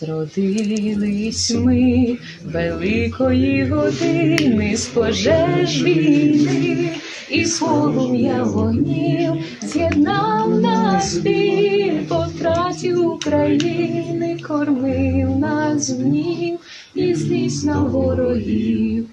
Зродились ми великої години з пожеж війни, і полум'я вогнів з'єднав нас біль по втраті України, кормив нас гнів і злість на ворогів.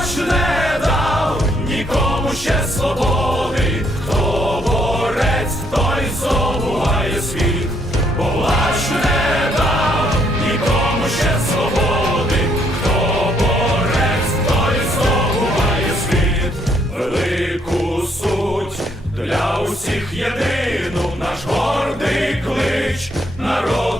Пробач не дав нікому ще свободи, хто борець, той здобуває світ, бо Пробач не дав нікому ще свободи, хто борець, той здобуває світ, велику суть для усіх єдиних.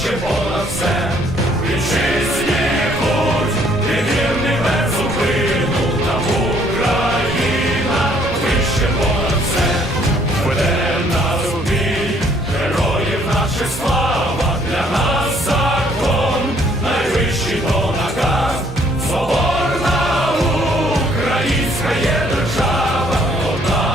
ще понад все вітчизні.